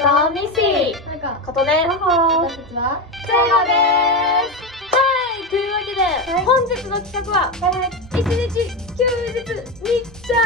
ドミシなんかことで、私たちは最後です。はいというわけで、はい。本日の企画は、はい一日休日日ちゃ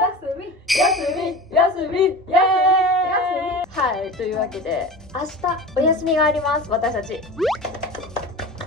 休み休み休みイエー。イはいというわけで明日お休みがあります私たち。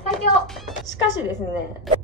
最強。しかしですね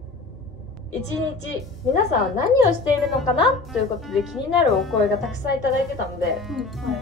一日皆さんは何をしているのかな？ということで気になるお声がたくさんいただいてたのでうんはい。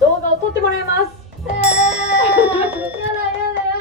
動画を撮ってもらいます。えー、やだやだやだや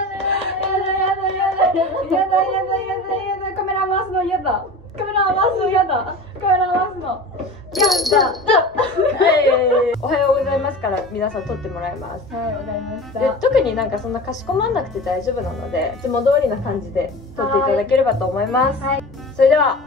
だやだやだやだやだやだやだカメラ回すのやだカメラ回すのやだ。カメラ回すの。やだ。はい。おはようございますから皆さん撮ってもらいます。はいわかりました。で特になんかそんなかしこまんなくて大丈夫なのでいつも通りな感じで撮っていただければと思います。はい。それでは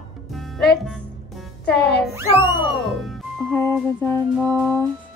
レッツセーゴーおはようございます。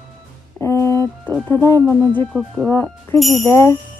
えー、っと、ただいまの時刻は9時です。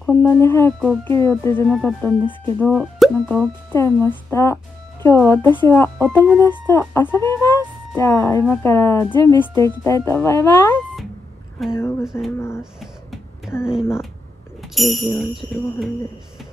こんなに早く起きる予定じゃなかったんですけど、なんか起きちゃいました。今日私はお友達と遊びます。じゃあ、今から準備していきたいと思います。おはようございます。ただいま10時45分です。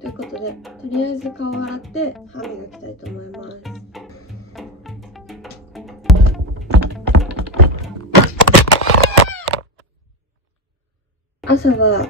ということで、とりあえず顔を洗って歯磨きたいと思います。朝は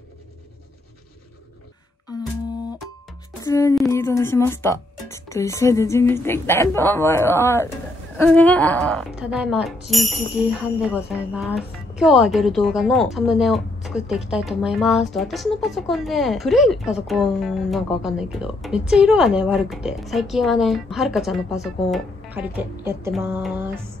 通に二度寝しました。ちょっと急いで準備していきたいと思います。うわただいま11時半でございます。今日上げる動画のサムネを作っていきたいと思います。私のパソコンね古いパソコンなんかわかんないけどめっちゃ色がね悪くて最近はねはるかちゃんのパソコンを借りてやってます。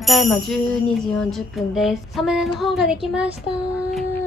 ただいま12時40分です。サムネの方ができました。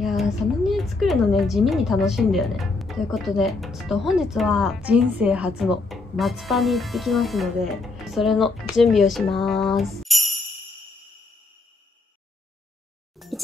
いやーサムネ作るのね地味に楽しいんだよね。ということでちょっと本日は人生初の松パに行ってきますのでそれの準備をします。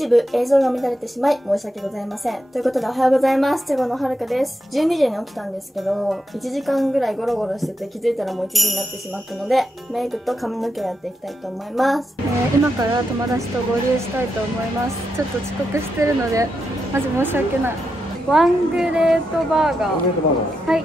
一部映像が乱れてしまい申し訳ございません。ということでおはようございます。チェゴのはるかです。12時に起きたんですけど、1時間ぐらいゴロゴロしてて気づいたらもう1時になってしまったので、メイクと髪の毛をやっていきたいと思います。えー今から友達と合流したいと思いますちょっと遅刻してるのでマジ申し訳ないワングレートバーガーはい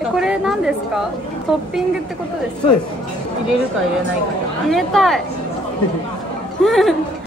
えこれ何ですか？トッピングってことですか？そうです。入れたい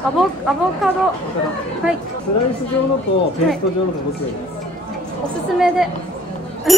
アボアボカド。はい。スライス状のとペースト状のとどっちがいいですか？おすすめで。い。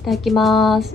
ただきます。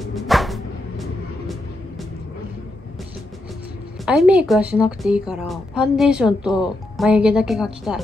アイメイクはしなくていいからファンデーションと眉毛だけ描きたい。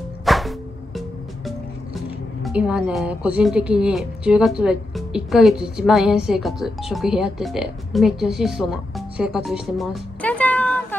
今ね個人的に10月は1ヶ月1万円生活食費やっててめっちゃ質素な生活してます。じゃじゃーん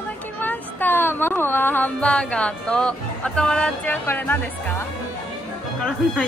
したマホはハンバーガーとお友達はこれ何ですか？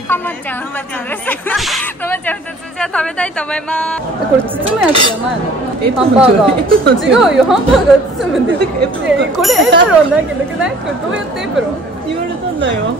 ハマちゃん。2つです。ハマちゃん2つじゃあ食べたいと思います。これ包むやつじゃないの？ハンバーガー。違うよ。ハンバーガー包むんだよ。えこれエプロンだけどなんかどうやってエプロン。言われたんだよ。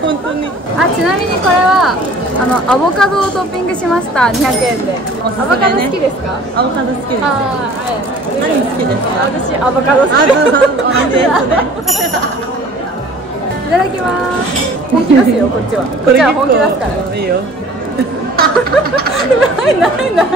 本当に。あちなみにこれはあのアボカドをトッピングしました。200円で、ね。アボカド好きですか？アボカド好きです。何好きですか？私アボカド好き。あ、そうそう同じ。いただきます。本気出すよこっちは。こっちは本気出すから。いいよ。ないないない。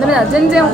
ダメだ。全然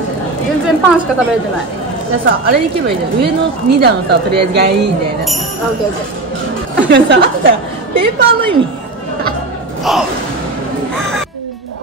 全然パンしか食べれてないじゃあさ、あれに行けばいいじゃん。上の二段をさ、とりあえずがいいんだよね。あオッケーオッケーあったよ。ペーパーの意味。あ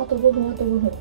と5分、あと5分。と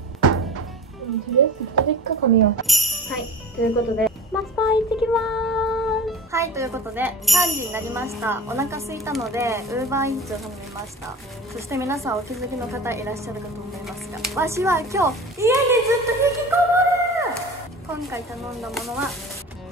りあえずか髪をはいということで松パン行ってきまーすはい、ということで、3時になりました。お腹空いたので、ウーバーイーツを頼みました。そして皆さんお気づきの方いらっしゃるかと思いますが、わしは今日、家にずっと今回頼んだものは、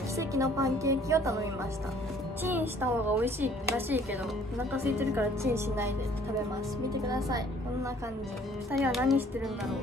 奇跡のパンケーキを頼みました。チンした方が美味しいらしいけど、お腹空いてるからチンしないで食べます。見てください。こんな感じ。2人は何してるんだろう。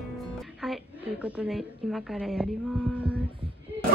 はい。ということで今からやります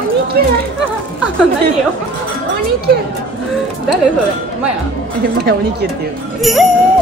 誰それ？マヤ？え前おにきゅっていう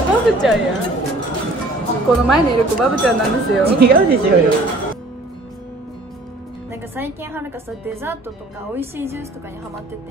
バブちゃんやこの前にいる子バブちゃんなんですよ違うでしょうよか最近はるかさデザートとか美味しいジュースとかにハマってて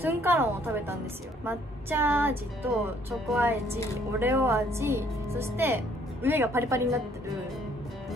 トゥンカロンを食べたんですよ。抹茶味とチョコ味オレオ味そして上がパリパリになってる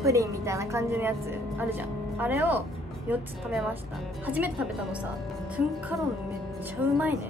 プリンみたいな感じのやつあるじゃん。あれを4つ食べました。初めて食べたのさ。トゥンカロンめっちゃうまいね。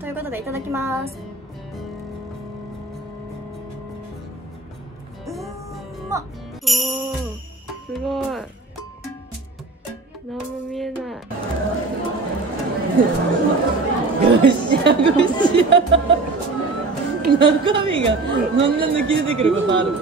ということでいただきます。うーんまっ。おーすごい。何も見えない。ぐしゃぐしゃ中身がそんな抜き出てくることある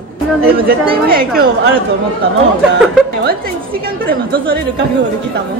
でも絶対前今日あると思ったの。がワンチャン1時間くらい待たされる覚悟できたもん。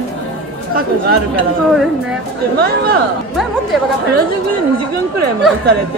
過去があるからそうですね。で前は前もっとやばかった原宿で2時間くらい待たされて。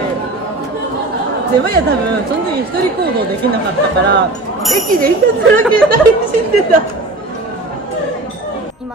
でマヤ多分その時一人行動できなかったから駅でひたすら携帯いじってた。今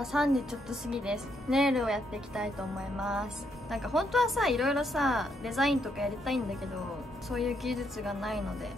3時ちょっと過ぎです。ネイルをやっていきたいと思います。なんか本当はさいろいろさデザインとかやりたいんだけどそういう技術がないので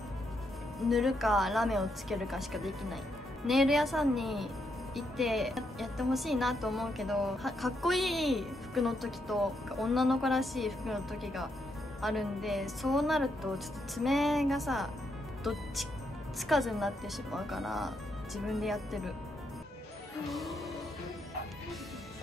塗るかラメをつけるかしかできない。ネイル屋さんに行ってやってほしいなと思うけどかっこいい服の時と女の子らしい服の時があるんでそうなるとちょっと爪がさどっちつかずになってしまうから自分でやってる。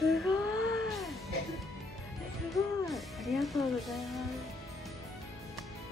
すごい。すごいありがとうございま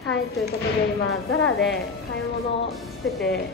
す。はいということで今ザラで買い物してて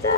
じゃ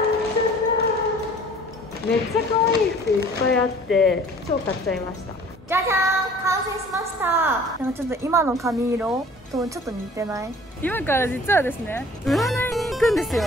ーんめっちゃ可愛い服いっぱいあって超買っちゃいました。じゃじゃーん完成しましたなんかちょっと今の髪色とちょっと似てない？今から実はですね占いに行くんですよ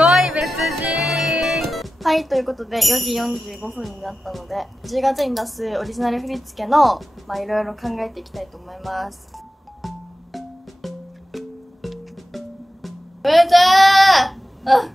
い別人。はいということで4時45分になったので10月に出すオリジナル振り付けのまあいろいろ考えていきたいと思います。うぜーあ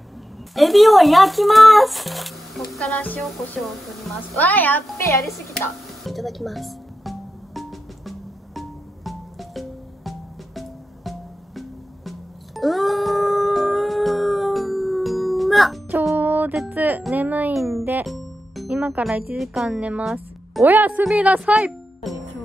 エビを焼きます。こっから塩コショウを振ります。わあやっべやりすぎた。いただきます超絶眠いんで今から1時間寝ます。おやすみなさい。今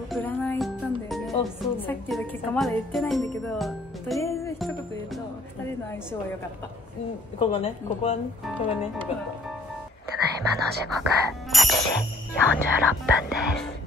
日占い行ったんだよね。あそう。さっきの結果まだ言ってないんだけどとりあえず一言言うと二人の相性は良かった。うんここね。ここはね。ここがね。よかったただいまの時刻8時46分です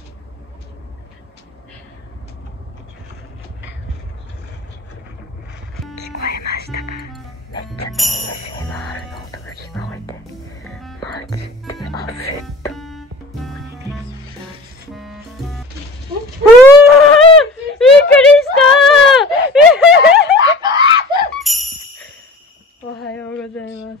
ざいます。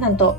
なんと、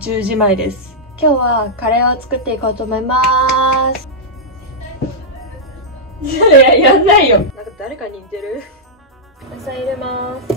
10時前です。今日はカレーを作っていこうと思います。いやいや、やんないよ。なんか誰かに似てる？野菜入れます。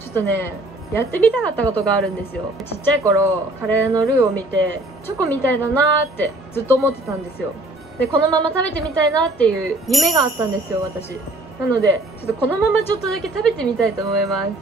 ちょっとね、やってみたかったことがあるんですよちっちゃい頃カレーのルーを見てチョコみたいだなーってずっと思ってたんですよでこのまま食べてみたいなっていう夢があったんですよ私。なのでちょっとこのままちょっとだけ食べてみたいと思います。い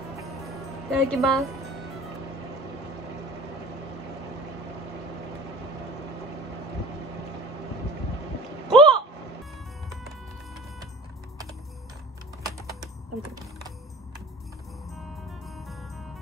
ただきます。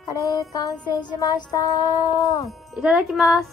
カレー完成しました。いただきます。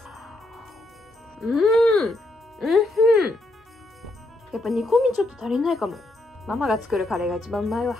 うーん。うんふんやっぱ煮込みちょっと足りないかも。ママが作るカレーが一番うまいわ。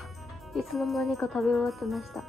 いつの間にか食べ終わってました。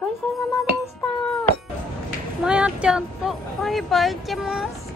ごちそうさまでした。まやちゃんとバイバイします。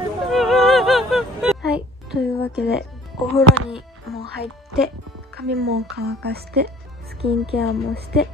はいというわけでお風呂にもう入って髪も乾かしてスキンケアもして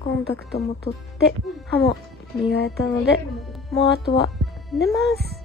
コンタクトも取って歯も磨いたのでもうあとは寝ます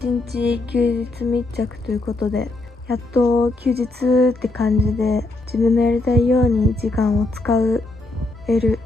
一日休日密着ということでやっと休日って感じで自分のやりたいように時間を使える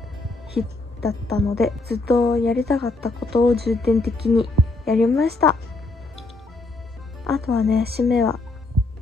日だったのでずっとやりたかったことを重点的にやりました。あとはね締めは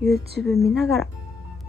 YouTube 見ながら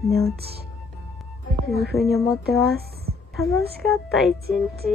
寝落ちという風に思ってます。楽しかった一日大満足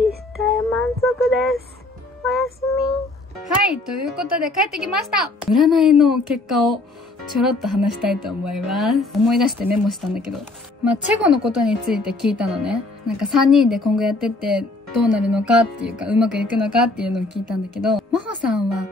です。おやすみ。はい、ということで帰ってきました占いの結果をちょろっと話したいと思います。思い出してメモしたんだけど。まあ、チェゴのことについて聞いたのね。なんか3人で今後やってってどうなるのかっていうか、うまくいくのかっていうのを聞いたんだけど、真帆さんは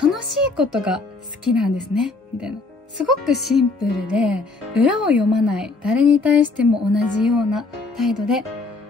楽しいことが好きなんですね。みたいな。すごくシンプルで、裏を読まない、誰に対しても同じような態度で、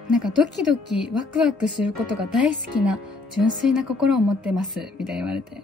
なんかドキドキワクワクすることが大好きな純粋な心を持ってます。みたいに言われて。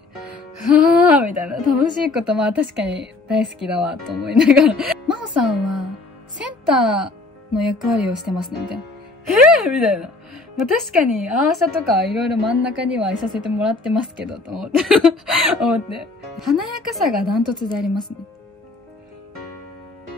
はぁみたいな。楽しいことは確かに大好きだわ、と思いながら。真帆さんは、センターの役割をしてますね、みたいな。えぇー、みたいな。まあ、確かに、アーシャとかいろいろ真ん中にはいさせてもらってますけど、と思って。思って。華やかさがダントツでありますね。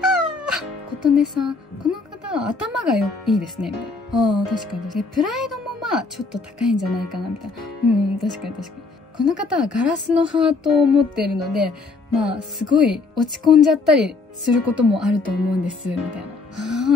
ああ琴音さん、この方は頭がよいいですね、みたいな。ああ、確かに。で、プライドもまあ、ちょっと高いんじゃないかな、みたいな。うん、確かに確かに。この方はガラスのハートを持っているので、まあ、すごい落ち込んじゃったりすることもあると思うんです、みたいな。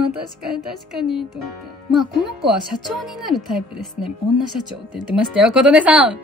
ああ、確かに確かに、と思って。まあ、この子は社長になるタイプですね。女社長って言ってましたよ、琴音さん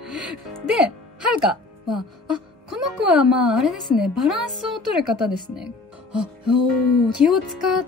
で、はるかは、あ、この子はまあ、あれですね、バランスを取る方ですね。あ、お気を使っ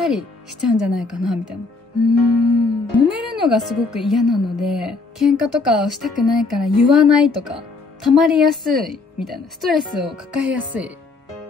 たりしちゃうんじゃないかな、みたいな。うーん。揉めるのがすごく嫌なので、喧嘩とかをしたくないから言わないとか、溜まりやすい、みたいな。ストレスを抱えやすいって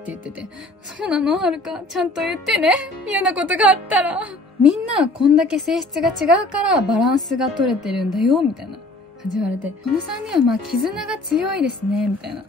言ってて。そうなのはるかちゃんと言ってね。嫌なことがあったら。みんなこんだけ性質が違うからバランスが取れてるんだよ、みたいな感じ言われて。この3人はまあ絆が強いですね、みたいな。っ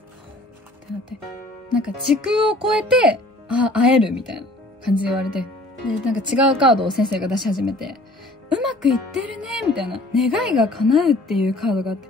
てなって。なんか時空を超えて、あ、会えるみたいな感じで言われて。で、なんか違うカードを先生が出し始めて、うまくいってるね、みたいな。願いが叶うっていうカードがあって、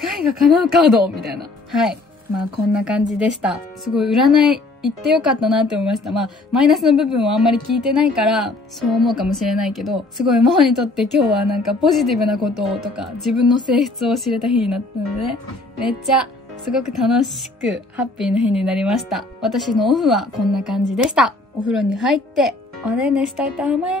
願いが叶うカードみたいな。はい。まあこんな感じでした。すごい占い行ってよかったなって思いました。まあマイナスの部分はあんまり聞いてないから、そう思うかもしれないけど、すごいママにとって今日はなんかポジティブなこととか、自分の性質を知れた日になったので、めっちゃすごく楽しくハッピーな日になりました。私のオフはこんな感じでした。お風呂に入っておねんねしたいと思い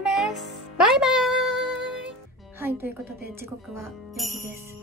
ます。バイバイ。はいということで時刻は4時です。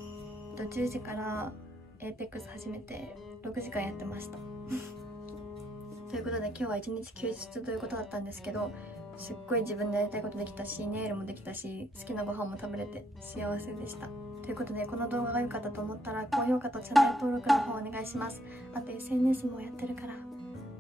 10時からエーペックス始めて6時間やってました。ということで今日は一日休日ということだったんですけどすっごい自分でやりたいことできたしネイルもできたし好きなご飯も食べれて幸せでした。ということでこの動画が良かったと思ったら高評価とチャンネル登録の方お願いします。あと SNS もやってるから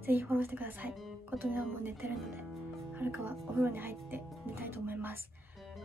ぜひフォローしてください。ことねはもう寝てるので。はるかはお風呂に入って寝たいと思います。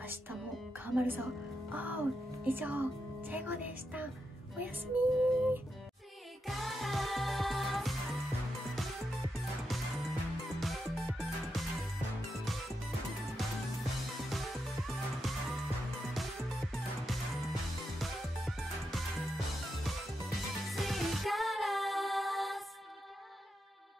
明日も頑張るぞおう以上チェゴでした。おやすみ